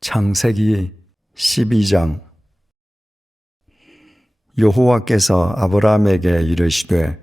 창세기 12장. 여호와께서 아브라함에게 이르시되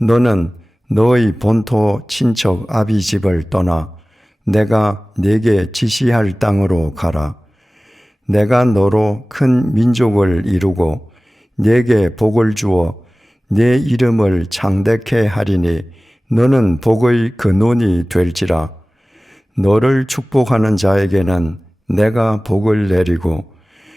너는 너의 본토 친척 아비 집을 떠나 내가 네게 지시할 땅으로 가라. 내가 너로 큰 민족을 이루고 네게 복을 주어 네 이름을 창대케 하리니 너는 복의 근원이 될지라. 너를 축복하는 자에게는 내가 복을 내리고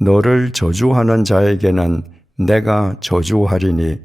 너를 저주하는 자에게는 내가 저주하리니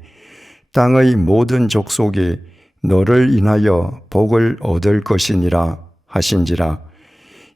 땅의 모든 족속이 너를 인하여 복을 얻을 것이니라 하신지라.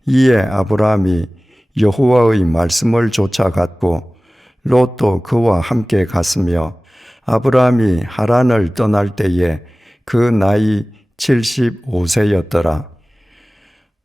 이에 아브라함이 여호와의 말씀을 쫓아갔고 롯도 그와 함께 갔으며 아브라함이 하란을 떠날 때에 그 나이 75세였더라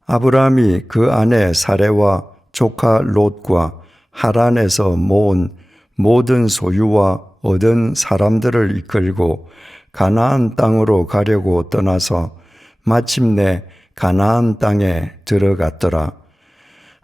아브라함이 그 아내 사레와 조카 롯과 하란에서 모은 모든 소유와 얻은 사람들을 이끌고 가나안 땅으로 가려고 떠나서 마침내 가나안 땅에 들어갔더라.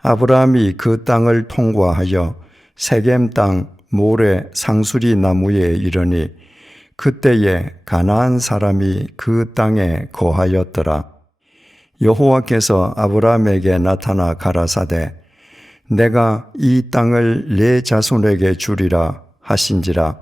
아브라함이 그 땅을 통과하여 세겜 땅 모래 상수리 나무에 이르니 그때에 가나안 사람이 그 땅에 거하였더라. 여호와께서 아브라함에게 나타나 가라사대 내가 이 땅을 내 자손에게 주리라 하신지라.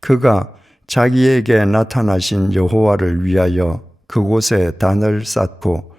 그가 자기에게 나타나신 여호와를 위하여 그곳에 단을 쌓고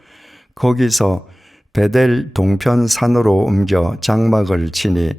거기서 베델 동편 산으로 옮겨 장막을 치니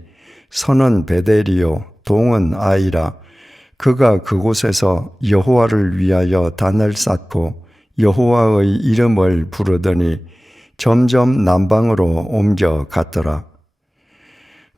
선은 베델이요 동은 아이라. 그가 그곳에서 여호와를 위하여 단을 쌓고 여호와의 이름을 부르더니 점점 남방으로 옮겨 갔더라.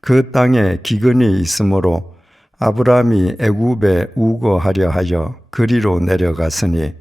그 땅에 기근이 있으므로 아브라함이 애굽에 우거하려 하여 그리로 내려갔으니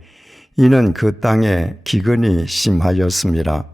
이는 그 땅에 기근이 심하였습니다.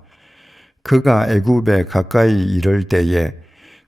그가 애굽에 가까이 이를 때에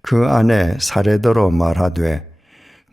그 안에 사례더러 말하되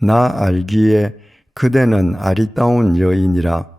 나 알기에 그대는 아리따운 여인이라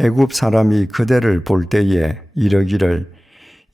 애굽 사람이 그대를 볼 때에 이러기를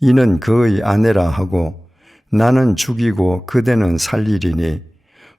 이는 그의 아내라 하고 나는 죽이고 그대는 살리리니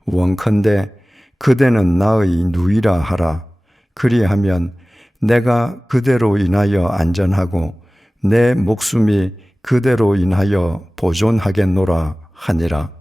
원컨대 그대는 나의 누이라 하라. 그리하면 내가 그대로 인하여 안전하고 내 목숨이 그대로 인하여 보존하겠노라 하니라.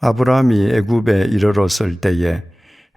아브라함이 애굽에 이르렀을 때에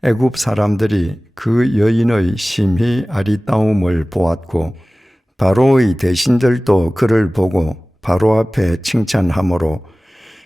애굽 사람들이 그 여인의 심히 아리따움을 보았고 바로의 대신들도 그를 보고 바로 앞에 칭찬하므로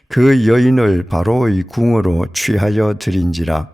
그 여인을 바로의 궁으로 취하여 드린지라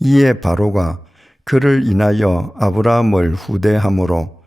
이에 바로가 그를 인하여 아브라함을 후대하므로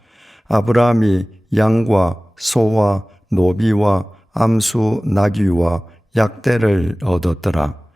아브라함이 양과 소와 노비와 암수 나귀와 약대를 얻었더라.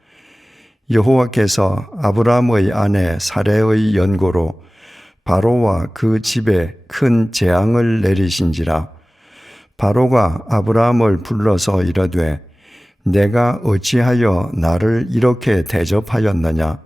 여호와께서 아브라함의 아내 사레의 연고로 바로와 그 집에 큰 재앙을 내리신지라. 바로가 아브라함을 불러서 이르되 내가 어찌하여 나를 이렇게 대접하였느냐?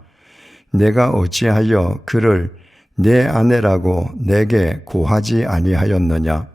내가 어찌하여 그를 내 아내라고 내게 고하지 아니하였느냐?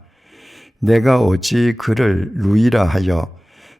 내가 어찌 그를 루이라 하여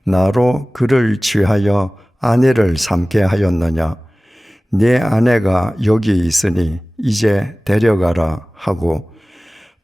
나로 그를 취하여 아내를 삼게 하였느냐? 내 아내가 여기 있으니 이제 데려가라 하고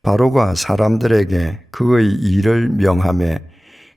바로가 사람들에게 그의 일을 명함에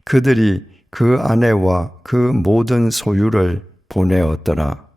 그들이 그 아내와 그 모든 소유를 보내었더라.